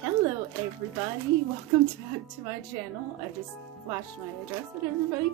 Hello everybody, welcome back to my channel. I just flashed my address at everybody.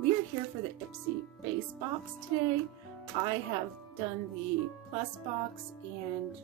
We are here for the Ipsy base box today. I have done the plus box and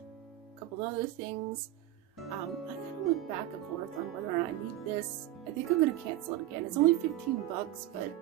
a couple other things. Um, I kind of went back and forth on whether or not I need this. I think I'm going to cancel it again. It's only 15 bucks, but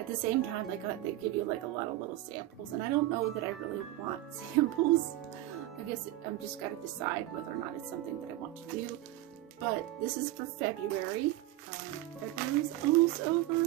at the same time, like they give you like a lot of little samples, and I don't know that I really want samples. I guess I'm just got to decide whether or not it's something that I want to do. But this is for February. Um, February's almost over.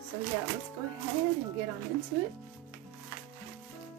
So yeah, let's go ahead and get on into it.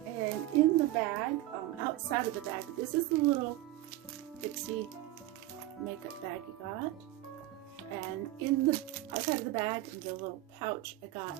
And in the bag, um, outside of the bag, this is the little Ipsy makeup bag you got. And in the outside of the bag, in the little pouch, I got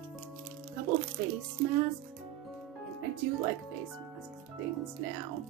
a couple face masks. And I do like face mask things now.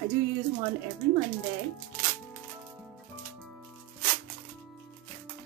I do use one every Monday.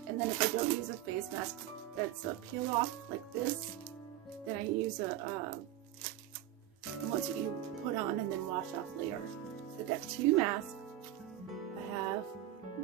And then if I don't use a face mask that's a peel off like this, then I use a, uh, that you put on and then wash off later. So I've got two masks. I have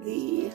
the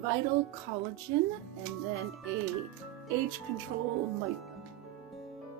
Vital Collagen and then a Age Control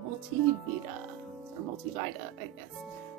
Multivita or Multivita, I guess.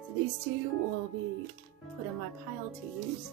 So these two will be put in my pile to use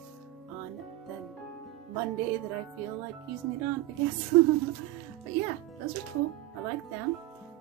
on the Monday that I feel like using it on, I guess. but yeah, those are cool. I like them.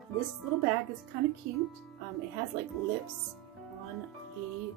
This little bag is kind of cute. Um, it has like lips on the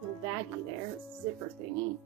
little baggie there, zipper thingy.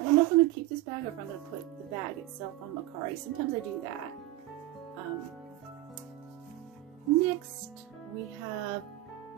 I don't know if I'm going to keep this bag or if I'm going to put the bag itself on Mercari. Sometimes I do that. Um, next, we have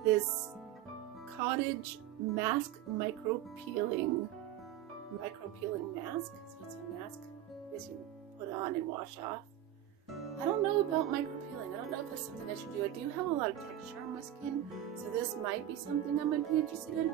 this cottage mask micro peeling micro peeling mask. So it's a mask that you put on and wash off. I don't know about micro peeling. I don't know if that's something I should do. I do have a lot of texture on my skin, so this might be something I might be interested in.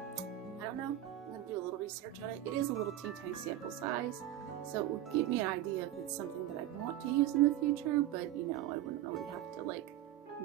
I don't know I'm gonna do a little research on it. It is a little teeny tiny sample size, so it will give me an idea if it's something that I want to use in the future, but you know, I wouldn't really have to like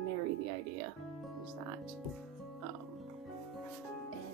marry the idea. Use that.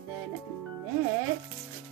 Then next,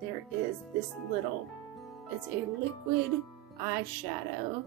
there is this little, it's a liquid eyeshadow.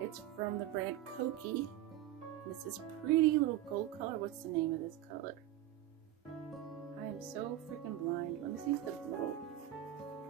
It's from the brand Kokie. This is pretty little gold color. What's the name of this color? I am so freaking blind. Let me see if the little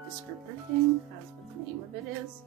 descriptor thing has what the name of it is.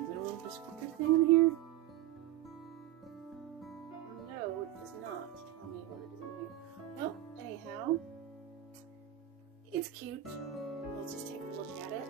Is there a little descriptor thing in here? Does not tell me what it is in here. Well, anyhow, it's cute. Let's just take a look at it.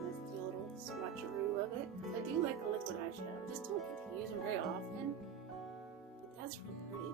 Let's do a little swatcheroo of it. I do like a liquid eyeshadow. I just don't get to use them very often. But that's really pretty.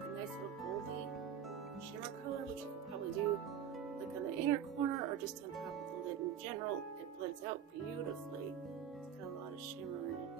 Like a nice little goldy shimmer color, which you could probably do like on the inner corner or just on top of the lid in general. It blends out beautifully. It's got a lot of shimmer in it.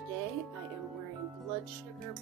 Today I am wearing Blood Sugar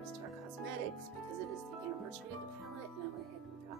by Star Cosmetics because it is the anniversary of the palette and I went ahead and got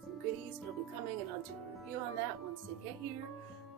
some goodies. It'll be coming and I'll do a review on that once they get here.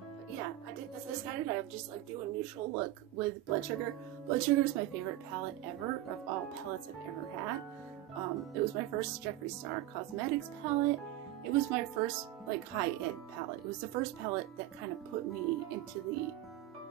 But yeah, I did this decided I would just like do a neutral look with Blood Sugar. Blood Sugar is my favorite palette ever of all palettes I've ever had. Um, it was my first Jeffree Star Cosmetics palette. It was my first like high-end palette. It was the first palette that kind of put me into the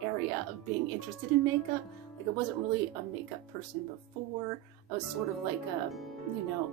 area of being interested in makeup. Like I wasn't really a makeup person before. I was sort of like a, you know,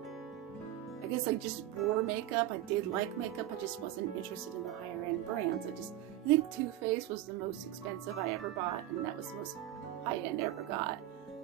I guess I just wore makeup. I did like makeup. I just wasn't interested in the higher end brands. I just, I think Too Faced was the most expensive I ever bought and that was the most high end I ever got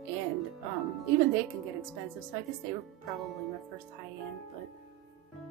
and um, even they can get expensive. So I guess they were probably my first high end, but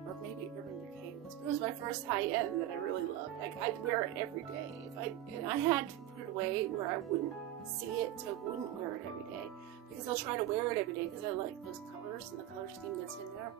or maybe Urban Decay was. But it was my first high end that I really loved. Like I'd wear it every day. If I and I had to put it away where I wouldn't see it, so I wouldn't wear it every day because I'll try to wear it every day because I like those colors and the color scheme that's in there.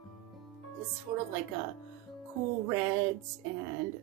It's sort of like a cool reds and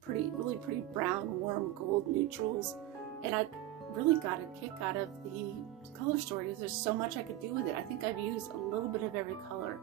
pretty, really pretty brown, warm gold neutrals, and I really got a kick out of the color story there's so much I could do with it. I think I've used a little bit of every color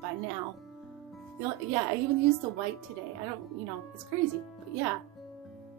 by now. Yeah, I even used the white today. I don't, you know, it's crazy. But yeah,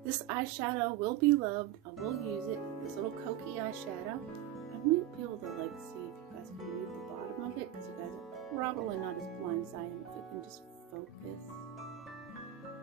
this eyeshadow will be loved. I will use it. This little Kokie eyeshadow. I I might be able to like see if you guys can read the bottom of it because you guys are probably not as blind as I am. If we can just focus.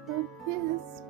Focus.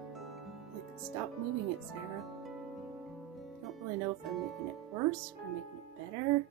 Like, stop moving it, Sarah. I don't really know if I'm making it worse or making it better.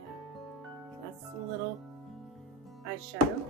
Yeah. That's a little eyeshadow.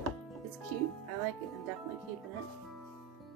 It's cute. I like it. I'm definitely keeping it.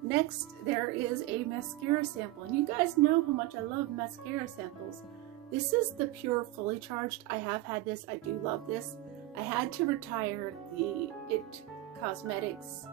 Next, there is a mascara sample. And you guys know how much I love mascara samples. This is the Pure Fully Charged. I have had this. I do love this. I had to retire the It Cosmetics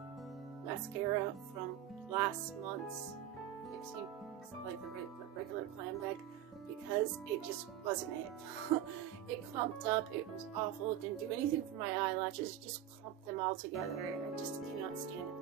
mascara from last month's Pixie, like the regular glam bag, because it just wasn't it. it clumped up. It was awful. It didn't do anything for my eyelashes. It just clumped them all together, and I just cannot stand a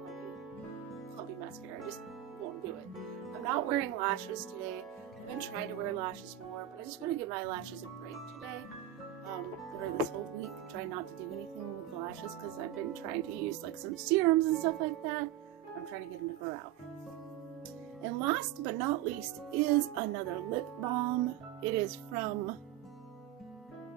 clumpy mascara. I just won't do it. I'm not wearing lashes today. I've been trying to wear lashes more, but I just want to give my lashes a break today. Um, this whole week, try not to do anything with lashes because I've been trying to use like some serums and stuff like that. I'm trying to get them to grow out. And last but not least is another lip balm. It is from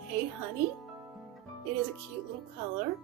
Hey Honey. It is a cute little color.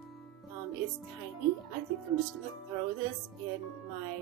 Um, it's tiny. I think I'm just going to throw this in my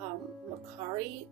um, Mercari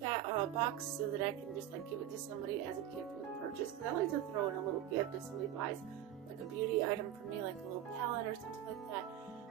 that uh, box so that I can just like give it to somebody as a gift with purchase. Because I like to throw in a little gift if somebody buys like a beauty item for me, like a little palette or something like that.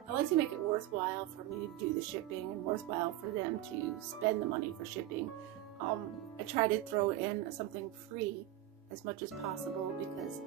I like to make it worthwhile for me to do the shipping and worthwhile for them to spend the money for shipping. Um, I try to throw in something free as much as possible because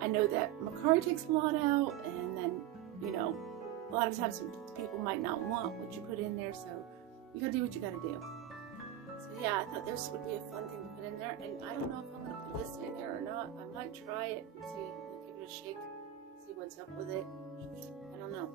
I know that Mercari takes a lot out and then, you know, a lot of times people might not want what you put in there, so you gotta do what you gotta do. So yeah, I thought this would be a fun thing to put in there, and I don't know if I'm gonna put this in there or not. I might try it and see, give it a shake, see what's up with it. I don't know.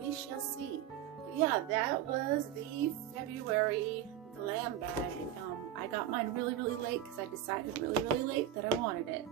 We shall see. But yeah, that was the February glam bag. Um, I got mine really, really late because I decided really, really late that I wanted it.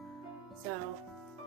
So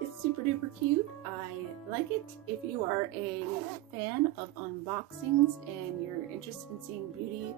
it's super duper cute. I like it. If you are a fan of unboxings and you're interested in seeing beauty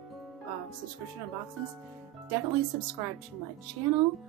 uh, subscription unboxings, definitely subscribe to my channel.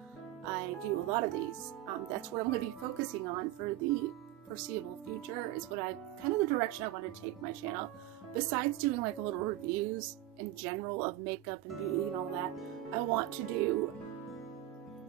I do a lot of these. Um, that's what I'm going to be focusing on for the foreseeable future is what I kind of the direction I want to take my channel. Besides doing like a little reviews in general of makeup and beauty and all that, I want to do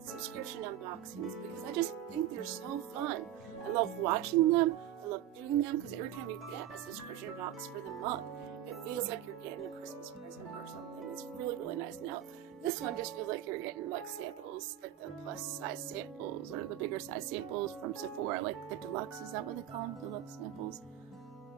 subscription unboxings because I just think they're so fun. I love watching them. I love doing them because every time you get a subscription box for the month, it feels like you're getting a Christmas present or something. It's really, really nice. Now, this one just feels like you're getting like samples, like the plus size samples or the bigger size samples from Sephora, like the deluxe. Is that what they call them? Deluxe samples?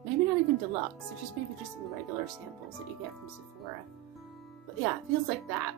Maybe not even deluxe. It's just maybe just the regular samples that you get from Sephora. But yeah, it feels like that.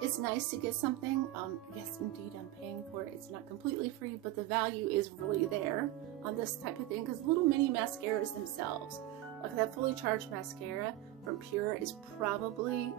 It's nice to get something. Um, yes, indeed, I'm paying for it. It's not completely free, but the value is really there on this type of thing because little mini mascaras themselves, like that fully charged mascara from Pure, is probably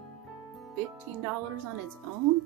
$15 on its own.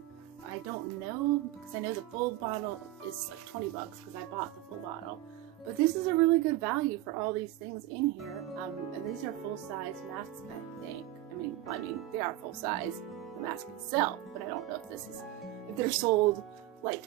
I don't know because I know the full bottle is like 20 bucks because I bought the full bottle. But this is a really good value for all these things in here. Um, and these are full size masks, I think. I mean, I mean, they are full size, the mask itself, but I don't know if this is, if they're sold like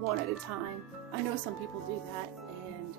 one at a time. I know some people do that and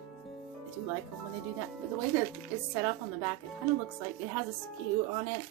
I do like them when they do that. But the way that it's set up on the back, it kind of looks like it has a SKU on it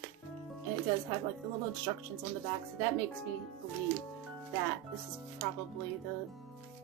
and it does have like the little instructions on the back so that makes me believe that this is probably the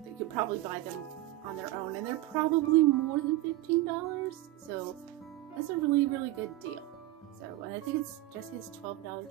you could probably buy them on their own and they're probably more than $15 so that's a really really good deal so and I think it's just is $12 $15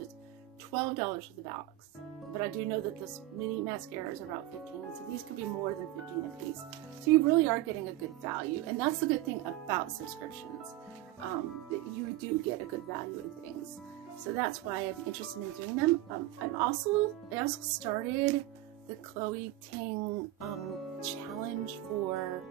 it's $12 for the box but I do know that this mini mascaras are about 15 so these could be more than 15 a piece so you really are getting a good value and that's the good thing about subscriptions um, that you do get a good value in things. So that's why I'm interested in doing them. Um, I'm also, I also started the Chloe Ting um, challenge for,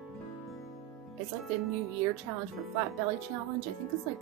it's like the New Year challenge for Flat Belly Challenge. I think it's like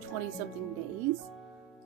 20 something days.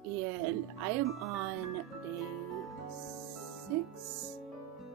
And I am on day six.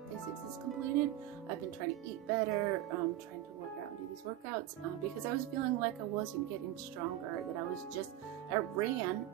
Day six is completed. I've been trying to eat better, um, trying to work out and do these workouts uh, because I was feeling like I wasn't getting stronger, that I was just, I ran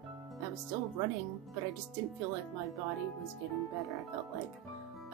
I was still running, but I just didn't feel like my body was getting better. I felt like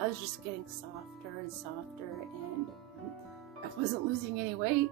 I was just getting softer and softer, and I wasn't losing any weight.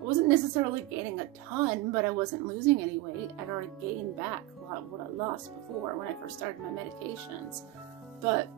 I wasn't necessarily gaining a ton, but I wasn't losing any weight. I'd already gained back a lot of what I lost before when I first started my medications. But,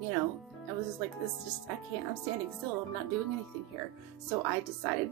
you know, I was just like, this just, I can't, I'm standing still. I'm not doing anything here. So I decided,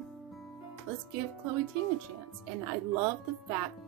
let's give Chloe Ting a chance. And I love the fact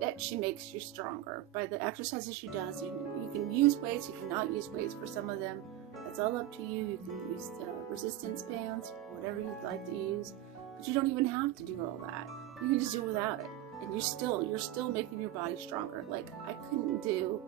that she makes you stronger by the exercises she does. You, you can use weights, you cannot use weights for some of them. That's all up to you. You can use the resistance bands, whatever you'd like to use. But you don't even have to do all that. You can just do without it. And you're still, you're still making your body stronger. Like I couldn't do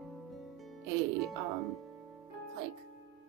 a um, plank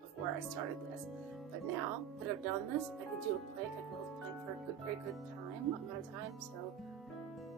before I started this. But now that I've done this, I can do a plank. I can hold a plank for a good, very good time, amount of time. So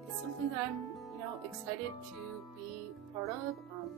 it's something that I'm, you know, excited to be part of. Um,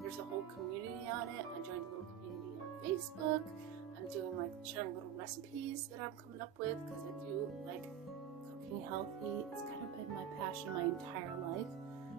there's a whole community on it. I joined a little community on Facebook. Doing like sharing little recipes that I'm coming up with because I do like cooking healthy. It's kind of been my passion my entire life.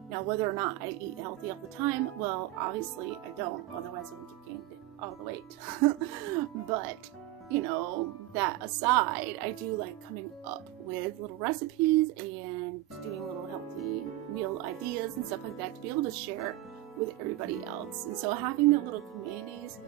Now, whether or not I eat healthy all the time, well, obviously I don't. Otherwise, I would have gained all the weight. but you know, that aside, I do like coming up with little recipes and doing little healthy meal ideas and stuff like that to be able to share with everybody else. And so having the little communities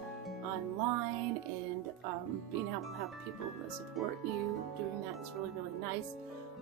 online and um, being able to have people that support you doing that is really, really nice.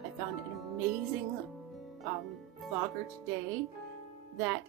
I found an amazing um, vlogger today that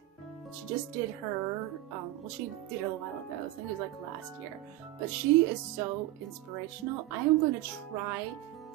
she just did her um, well she did it a while ago. I think it was like last year. But she is so inspirational. I am going to try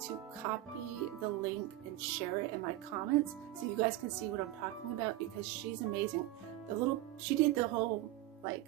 to copy the link and share it in my comments so you guys can see what i'm talking about because she's amazing. The little she did the whole like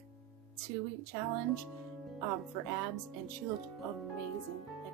two week challenge um, for abs and she looked amazing like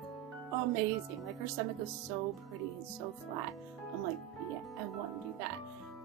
amazing like her stomach is so pretty and so flat i'm like yeah i want to do that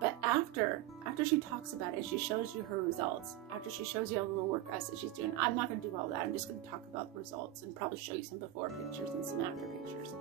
but after after she talks about it, she shows you her results. After she shows you all the little workouts that she's doing, I'm not going to do all that. I'm just going to talk about the results and probably show you some before pictures and some after pictures.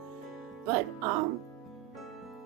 But um,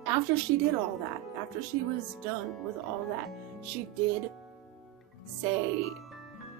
after she did all that, after she was done with all that, she did say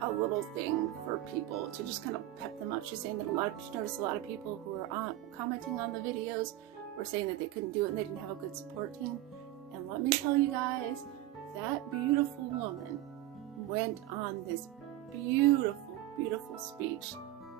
a little thing for people to just kind of pep them up. She's saying that a lot of she noticed a lot of people who were on, commenting on the videos were saying that they couldn't do it and they didn't have a good support team. And let me tell you guys, that beautiful woman went on this beautiful, beautiful speech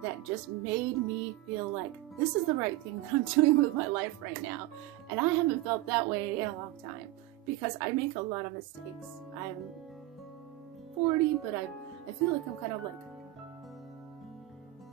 that just made me feel like this is the right thing that I'm doing with my life right now. And I haven't felt that way in a long time because I make a lot of mistakes. I'm 40, but I, I feel like I'm kind of like,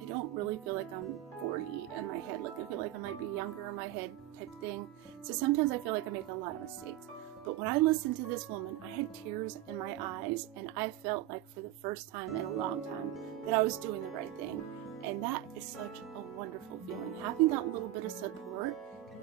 I don't really feel like I'm 40 in my head. Like I feel like I might be younger in my head type thing. So sometimes I feel like I make a lot of mistakes. But when I listened to this woman, I had tears in my eyes and I felt like for the first time in a long time that I was doing the right thing. And that is such a wonderful feeling. Having that little bit of support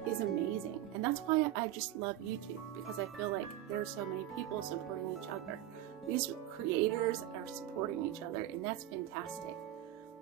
is amazing. And that's why I just love YouTube because I feel like there are so many people supporting each other. These creators are supporting each other, and that's fantastic.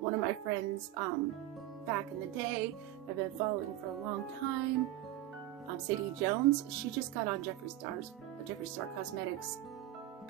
One of my friends um, back in the day, I've been following for a long time, um, Sadie Jones, she just got on Jeffree Star's Jeffree Star Cosmetics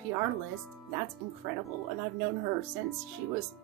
PR list. That's incredible, and I've known her since she was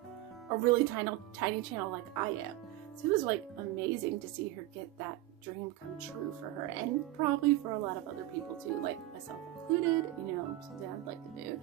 a really tiny, tiny channel like I am. So it was like amazing to see her get that dream come true for her, and probably for a lot of other people too, like myself included. You know, something I'd like to do.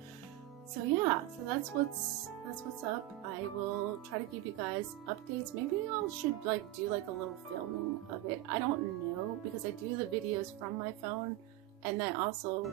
So yeah so that's what's that's what's up. I will try to give you guys updates. Maybe i should like do like a little filming of it. I don't know because i do the videos from my phone and i also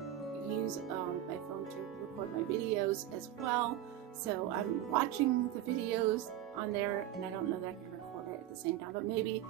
use um, my phone to record my videos as well. So i'm watching the videos on there and i don't know that i can record it at the same time but maybe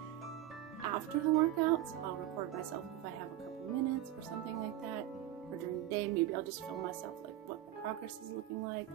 after the workouts i'll record myself if i have a couple minutes or something like that or during the day maybe i'll just film myself like what progress is looking like.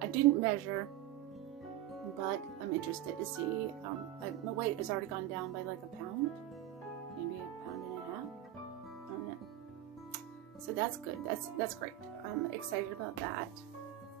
I didn't measure, but I'm interested to see. Um, my weight has already gone down by like a pound, maybe a pound and a half. I don't know. So that's good. That's that's great. I'm excited about that.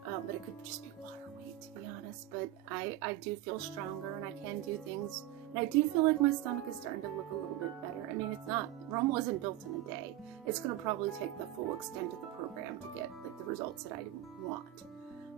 Um, but it could just be water weight, to be honest. But I I do feel stronger, and I can do things And I do feel like my stomach is starting to look a little bit better. I mean, it's not, Rome wasn't built in a day. It's going to probably take the full extent of the program to get like the results that I want.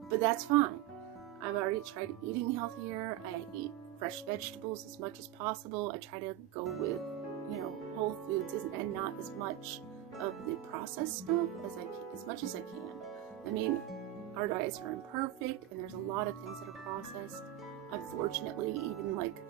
But that's fine. I've already tried eating healthier. I eat fresh vegetables as much as possible. I try to go with, you know, whole foods and not as much of the processed stuff as I can, as much as I can. I mean, our diets are imperfect and there's a lot of things that are processed. Unfortunately, even like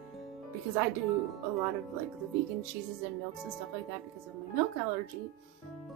because I do a lot of like the vegan cheeses and milks and stuff like that because of my milk allergy,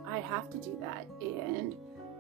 I have to do that. And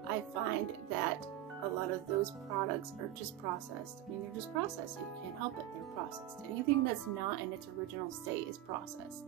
I find that a lot of those products are just processed. I mean, they're just processed. You can't help it. They're processed. Anything that's not in its original state is processed.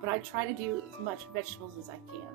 But I try to do as much vegetables as I can.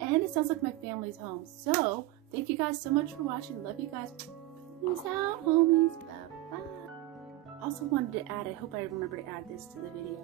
And it sounds like my family's home. So, thank you guys so much for watching. Love you guys. Peace out, homies. Bye-bye. Also wanted to add, I hope I remember to add this to the video.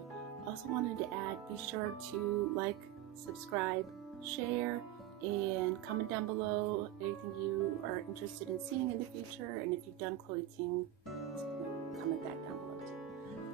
Also wanted to add, be sure to like, subscribe, share, and comment down below anything you are interested in seeing in the future. And if you've done Chloe Ting, comment that down below too.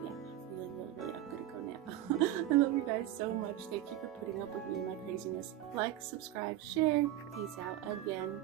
Yeah, really, really, really, I'm gonna go now. I love you guys so much. Thank you for putting up with me and my craziness. Like, subscribe, share. Peace out again.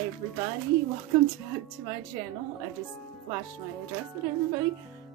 Everybody, welcome back to my channel. I just flashed my address at everybody.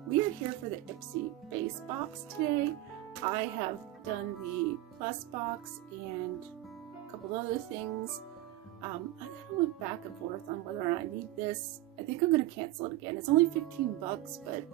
We are here for the Ipsy base box today. I have done the plus box and a couple other things. Um, I kind of went back and forth on whether or not I need this. I think I'm going to cancel it again. It's only 15 bucks, but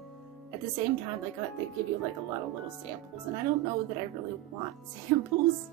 at the same time, like uh, they give you like a lot of little samples, and I don't know that I really want samples.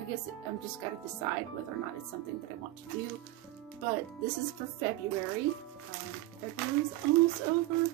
I guess I'm just got to decide whether or not it's something that I want to do. But this is for February. Um, February's almost over.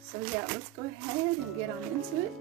So yeah, let's go ahead and get on into it.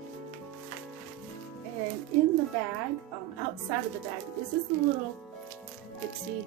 And in the bag, um, outside of the bag, this is the little Ipsy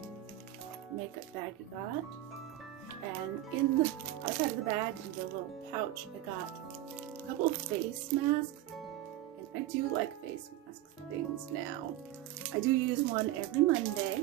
makeup bag you got. And in the outside of the bag, in the little pouch, I got a couple of face masks. And I do like face mask things now. I do use one every Monday.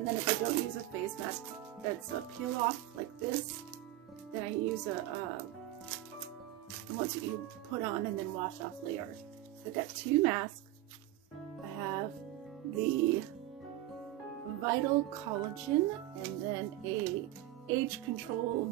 And then if I don't use a face mask, that's a peel off like this. Then I use a, uh, once you put on and then wash off later. So I've got two masks. I have the Vital Collagen and then a Age Control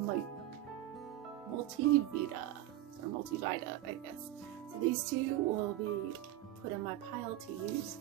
Multivita, or Multivita, I guess. So these two will be put in my pile to use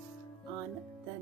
on the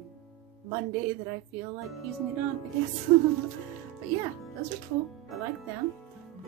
Monday that I feel like using it on, I guess. but yeah, those are cool. I like them.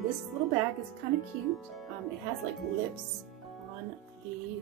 This little bag is kind of cute. Um, it has like lips on the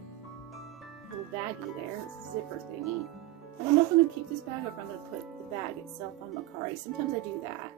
little baggie there, zipper thingy. I don't know if I'm going to keep this bag or if I'm going to put the bag itself on Mercari. Sometimes I do that.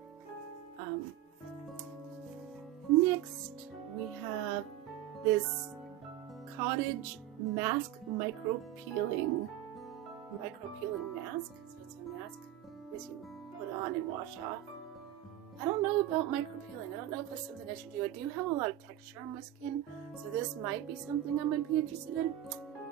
Um, next, we have this cottage mask micro peeling micro peeling mask. So it's a mask that you put on and wash off. I don't know about micro peeling. I don't know if that's something I should do. I do have a lot of texture on my skin, so this might be something I might be interested in.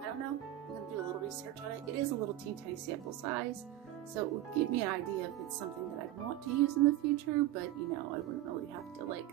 I don't know. I'm gonna do a little research on it. It is a little teeny tiny sample size, so it would give me an idea if it's something that I'd want to use in the future, but you know, I wouldn't really have to like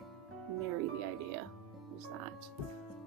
marry the idea. There's that.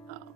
Um,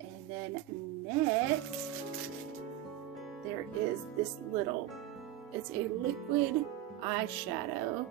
and then next, there is this little, it's a liquid eyeshadow.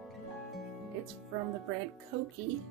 It's from the brand Kokie.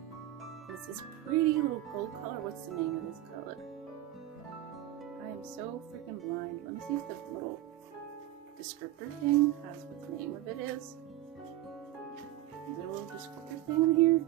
It's this pretty little gold color. What's the name of this color? I am so freaking blind. Let me see if the little descriptor thing has what the name of it is. Is there a little descriptor thing in here?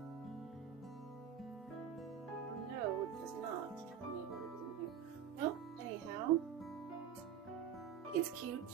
It's cute.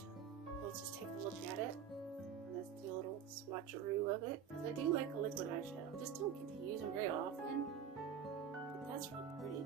Let's just take a look at it. And do a little swatcheroo of it. Because I do like a liquid eyeshadow. I just don't get to use them very often. But that's real pretty.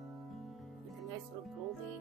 Like a nice little goldy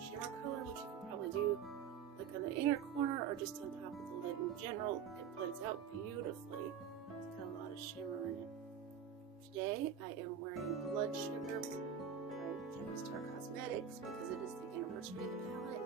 shimmer color, which you can probably do like on the inner corner or just on top of the lid. In general, it blends out beautifully. It's got a lot of shimmer in it. Today, I am wearing Blood Sugar by Jeffree Star Cosmetics because it is the anniversary of the palette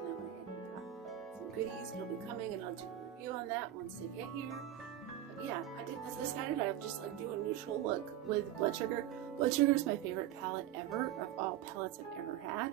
goodies that'll be coming, and I'll do a review on that once they get here. But yeah, I did. I decided I'd just like do a neutral look with blood sugar. Blood sugar is my favorite palette ever of all palettes I've ever had.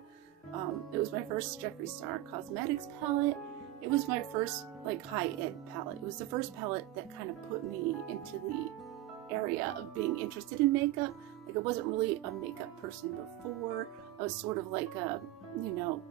Um, it was my first Jeffree Star Cosmetics palette. It was my first like high-end palette. It was the first palette that kind of put me into the area of being interested in makeup. Like I wasn't really a makeup person before. I was sort of like a, you know,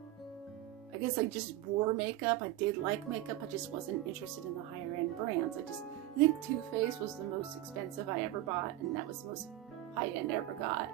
I guess I just wore makeup. I did like makeup. I just wasn't interested in the higher end brands. I just I think Too Faced was the most expensive I ever bought, and that was the most high end I ever got.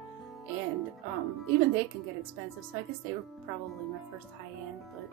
And um, even they can get expensive, so I guess they were probably my first high end, but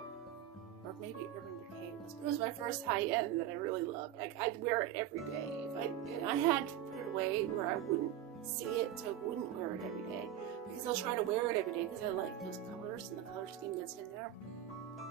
or maybe Urban Decay was. It was my first high end that I really loved. Like I'd wear it every day. I I had to put it away where I wouldn't see it, so I wouldn't wear it every day because I'll try to wear it every day because I like those colors and the color scheme that's in there.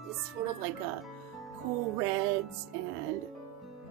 It's sort of like a cool reds and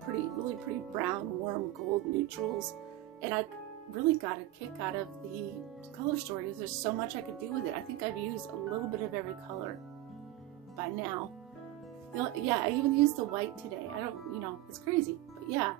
pretty, really pretty brown, warm gold neutrals. And I really got a kick out of the color story because there's so much I could do with it. I think I've used a little bit of every color by now. Yeah, I even used the white today. I don't, you know, it's crazy. But yeah,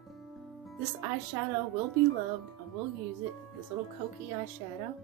this eyeshadow will be loved. I will use it. This little Kokie eyeshadow.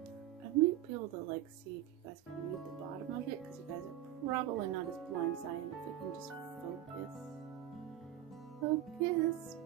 I might be able to like see if you guys can read the bottom of it because you guys are probably not as blind as I am. If I can just focus. Focus.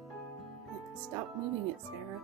Like, stop moving it, Sarah.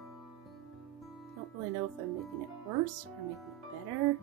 I don't really know if I'm making it worse or making it better.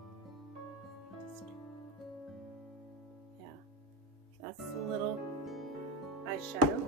Just, yeah. That's the little eyeshadow.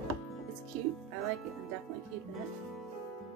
It's cute. I like it. I'm definitely keeping it.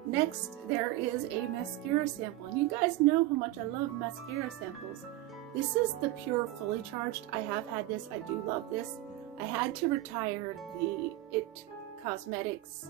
Next, there is a mascara sample. And you guys know how much I love mascara samples. This is the Pure Fully Charged. I have had this. I do love this. I had to retire the IT Cosmetics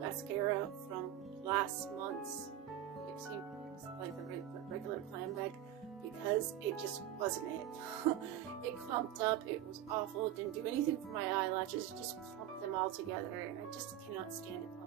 mascara from last month's like the regular glam bag because it just wasn't it. it clumped up. It was awful. It didn't do anything for my eyelashes. It just clumped them all together, and I just cannot stand a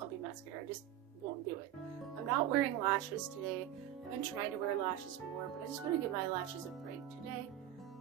clumpy, mascara. I just won't do it. I'm not wearing lashes today. I've been trying to wear lashes more, but I just want to give my lashes a break today.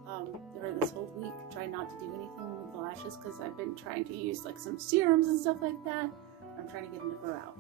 Um, or this whole week, try not to do anything with the lashes because I've been trying to use like some serums and stuff like that. I'm trying to get them to grow out.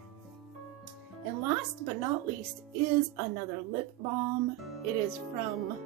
And last but not least is another lip balm. It is from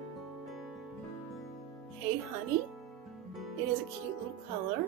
Hey Honey. It is a cute little color.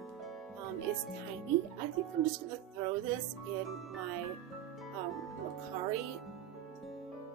Um, it's tiny. I think I'm just to throw this in my um, Mercari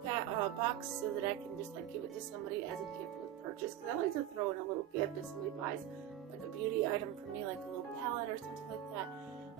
uh, box so that I can just like give it to somebody as a gift with purchase. Because I like to throw in a little gift if somebody buys like a beauty item for me, like a little palette or something like that.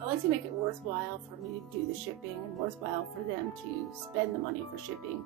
I like to make it worthwhile for me to do the shipping and worthwhile for them to spend the money for shipping.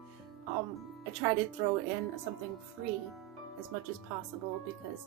Um, I try to throw in something free as much as possible because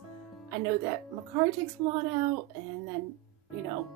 I know that Mercari takes a lot out and then, you know,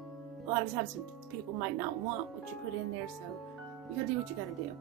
a lot of times people might not want what you put in there, so you gotta do what you gotta do.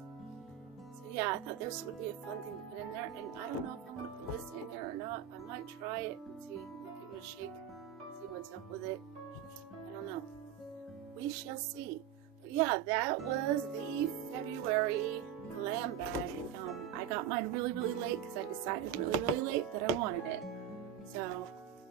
So yeah, I thought this would be a fun thing to put in there, and I don't know if I'm gonna put this in there or not. I might try it and see, give it a shake, see what's up with it. I don't know. We shall see. But yeah, that was the February glam bag. Um, I got mine really, really late because I decided really, really late that I wanted it. So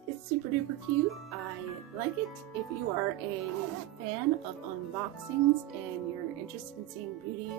it's super duper cute. I like it. If you are a fan of unboxings and you're interested in seeing beauty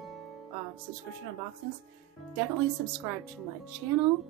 uh, subscription unboxings, definitely subscribe to my channel.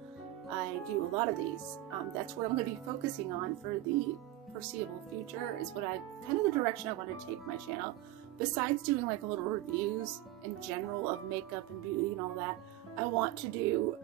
I do a lot of these. Um, that's what I'm going to be focusing on for the foreseeable future is what I kind of the direction I want to take my channel. Besides doing like a little reviews in general of makeup and beauty and all that, I want to do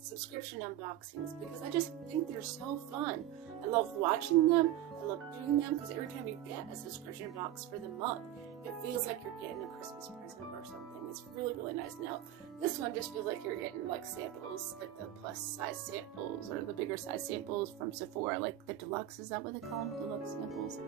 subscription unboxings because I just think they're so fun. I love watching them. I love doing them because every time you get a subscription box for the month, it feels like you're getting a Christmas present or something. It's really, really nice. Now, this one just feels like you're getting like samples, like the plus size samples or the bigger size samples from Sephora, like the deluxe. Is that what they call them? Deluxe samples?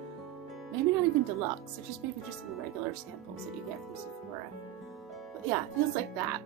Maybe not even deluxe. They're just maybe just the regular samples that you get from Sephora. But yeah, it feels like that.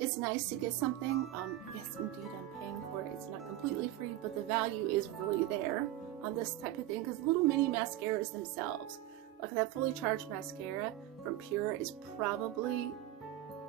It's nice to get something. Um, yes, indeed, I'm paying for it. It's not completely free, but the value is really there on this type of thing because little mini mascaras themselves, like that fully charged mascara from Pure, is probably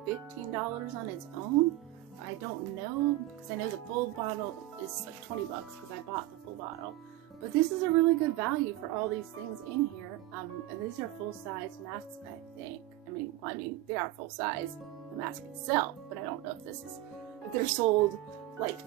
$15 on its own. I don't know because I know the full bottle is like 20 bucks because I bought the full bottle. But this is a really good value for all these things in here. Um, and these are full size masks, I think. Mean, well, I mean, they are full size, the mask itself, but I don't know if this is, if they're sold like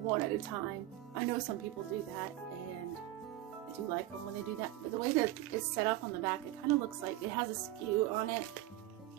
one at a time. I know some people do that, and I do like them when they do that. But the way that it's set up on the back, it kind of looks like it has a SKU on it,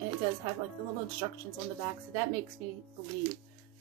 and it does have like the little instructions on the back. So that makes me believe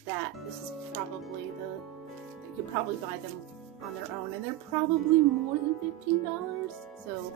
that this is probably the you probably buy them on their own, and they're probably more than fifteen dollars. So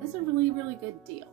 that's a really really good deal.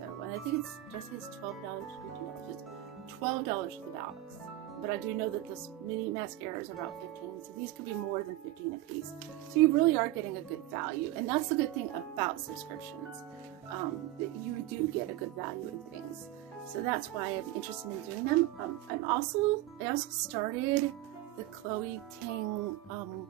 So and I think it's just his twelve dollars, fifteen dollars, just twelve dollars for the box. But I do know that this mini mascara is about fifteen, so these could be more than fifteen a piece. So you really are getting a good value, and that's the good thing about subscriptions. Um, that you do get a good value in things. So that's why I'm interested in doing them. Um, I'm also I also started the Chloe Ting um,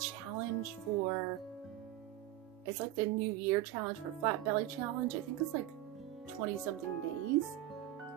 challenge for it's like the New Year challenge for Flat Belly challenge. I think it's like 20 something days,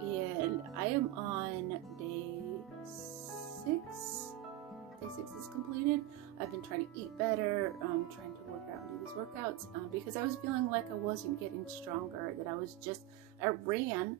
and I am on day six. Day six is completed. I've been trying to eat better, um, trying to work out and do these workouts um, because I was feeling like I wasn't getting stronger. That I was just I ran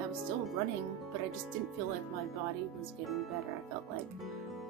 I was still running, but I just didn't feel like my body was getting better. I felt like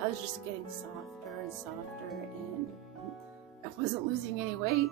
I was just getting softer and softer, and I wasn't losing any weight.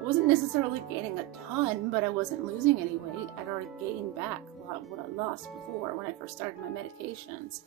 I wasn't necessarily gaining a ton, but I wasn't losing any weight. I'd already gained back a lot of what I lost before when I first started my medications.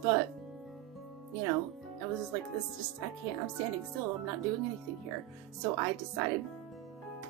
But, you know, I was just like, this just, I can't, I'm standing still. I'm not doing anything here. So I decided,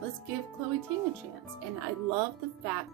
let's give Chloe Ting a chance. And I love the fact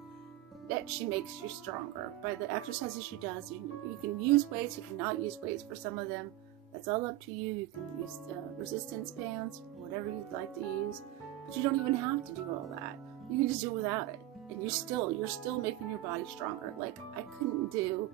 that she makes you stronger by the exercises she does. You, you can use weights, you cannot use weights for some of them. That's all up to you. You can use resistance bands, whatever you'd like to use, but you don't even have to do all that. You can just do without it, and you're still you're still making your body stronger. Like I couldn't do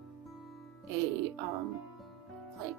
a um, plank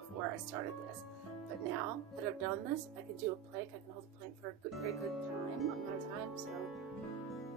before I started this, but now that I've done this, I can do a plank. I can hold a plank for a good, very good time amount of time. So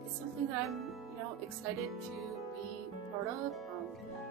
it's something that I'm you know, excited to be part of. Um,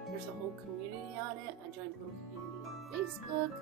there's a whole community on it. I joined a little community on Facebook.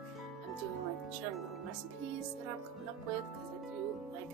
Doing like sharing little recipes that I'm coming up with because I do like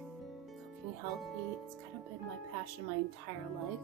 cooking healthy. It's kind of been my passion my entire life.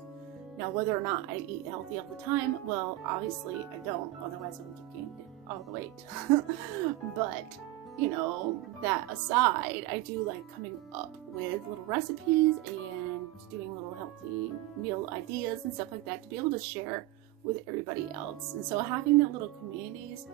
Now, whether or not I eat healthy all the time, well, obviously I don't. Otherwise, I would have gained all the weight. but you know, that aside, I do like coming up with little recipes and doing little healthy meal ideas and stuff like that to be able to share with everybody else. And so having that little communities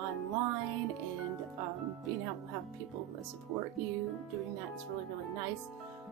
online and um, being able to have people support you doing that is really, really nice.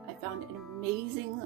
I found an amazing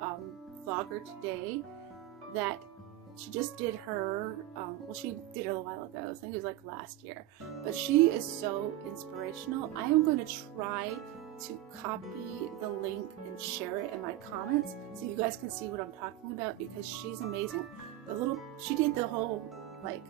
um, vlogger today that she just did her um, well she did it a while ago. I think it was like last year. But she is so inspirational. I am going to try to copy the link and share it in my comments so you guys can see what i'm talking about because she's amazing. The little she did the whole like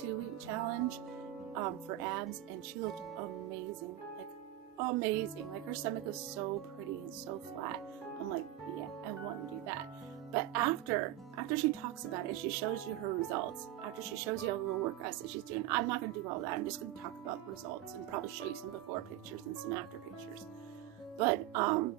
two week challenge um, for abs and she looked amazing like amazing like her stomach was so pretty and so flat i'm like yeah i want to do that but after after she talks about it, she shows you her results. After she shows you all the workouts that she's doing, I'm not going to do all that. I'm just going to talk about the results and probably show you some before pictures and some after pictures. But um,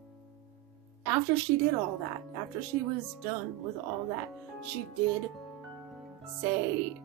after she did all that, after she was done with all that, she did say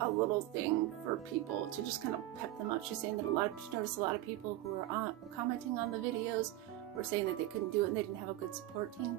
a little thing for people to just kind of pep them up. She's saying that a lot of she noticed a lot of people who were on, commenting on the videos were saying that they couldn't do it and they didn't have a good support team.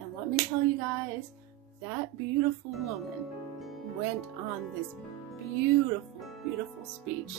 And let me tell you guys, that beautiful woman went on this beautiful, beautiful speech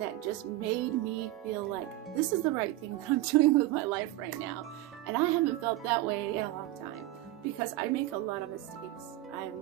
that just made me feel like this is the right thing that I'm doing with my life right now. And I haven't felt that way in a long time because I make a lot of mistakes. I'm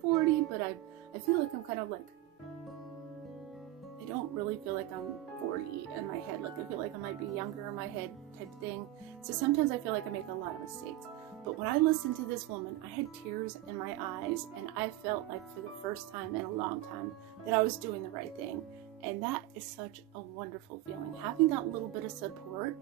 40, but I, I feel like I'm kind of like, I don't really feel like I'm 40 in my head. Like I feel like I might be younger in my head type thing. So sometimes I feel like I make a lot of mistakes. But when I listened to this woman, I had tears in my eyes and I felt like for the first time in a long time that I was doing the right thing. And that is such a wonderful feeling. Having that little bit of support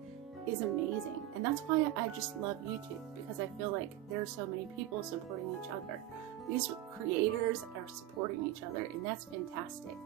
is amazing. And that's why I just love YouTube because I feel like there are so many people supporting each other. These creators are supporting each other, and that's fantastic.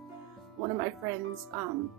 One of my friends um,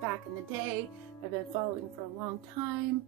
back in the day. I've been following for a long time.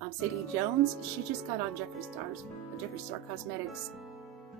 Um, Sadie Jones, she just got on Jeffree Star's Jeffree Star Cosmetics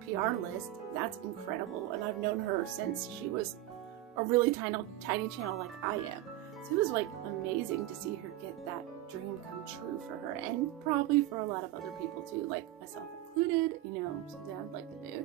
PR list. That's incredible, and I've known her since she was a really tiny, tiny channel like I am. So it was like amazing to see her get that dream come true for her, and probably for a lot of other people too, like myself included. You know, something I'd like to do.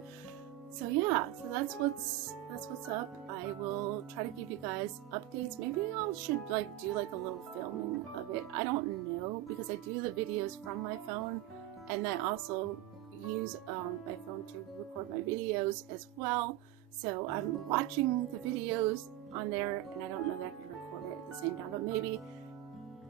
So yeah so that's what's that's what's up. I will try to give you guys updates. Maybe i should like do like a little filming of it. I don't know because i do the videos from my phone and i also use um, my phone to record my videos as well. So i'm watching the videos on there and i don't know that i can record it at the same time but maybe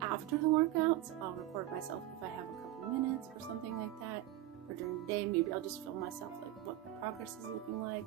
after the workouts i'll record myself if i have a couple minutes or something like that or during the day maybe i'll just film myself like what my progress is looking like.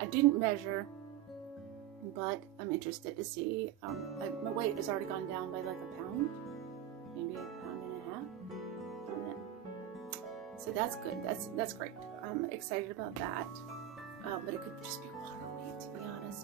I didn't measure, but I'm interested to see. Um, my weight has already gone down by like a pound, maybe a pound and a half. So that's good. That's that's great. I'm excited about that. Uh, but it could just be water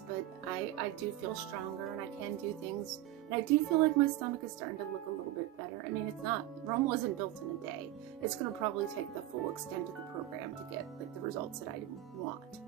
But I I do feel stronger and I can do things. And I do feel like my stomach is starting to look a little bit better. I mean, it's not Rome wasn't built in a day. It's going to probably take the full extent of the program to get like the results that I want.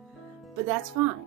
But that's fine.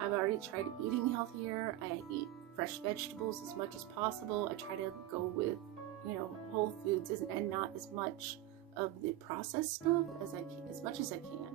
I've already tried eating healthier. I eat fresh vegetables as much as possible. I try to go with, you know, whole foods and not as much of the processed stuff as I can, as much as I can.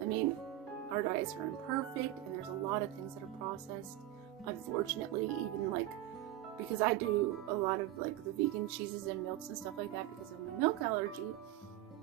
I mean, our diets are imperfect and there's a lot of things that are processed. Unfortunately, even like because I do a lot of like the vegan cheeses and milks and stuff like that because of my milk allergy,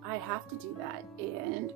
I have to do that. And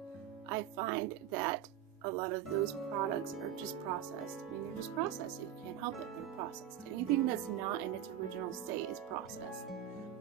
I find that a lot of those products are just processed. I mean, they're just processed. You can't help it. They're processed. Anything that's not in its original state is processed.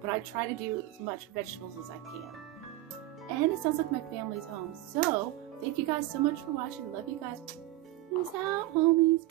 But I try to do as much vegetables as I can. And it sounds like my family's home. So, thank you guys so much for watching. Love you guys. Peace out, homies.